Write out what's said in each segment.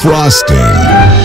Frosting.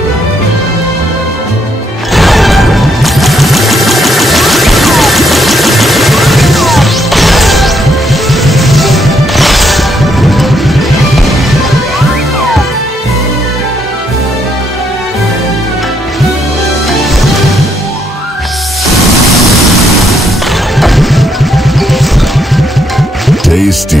Tasty.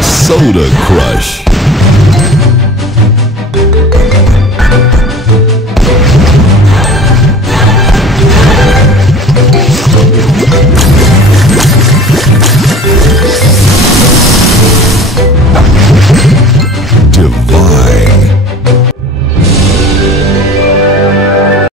Soda Crush.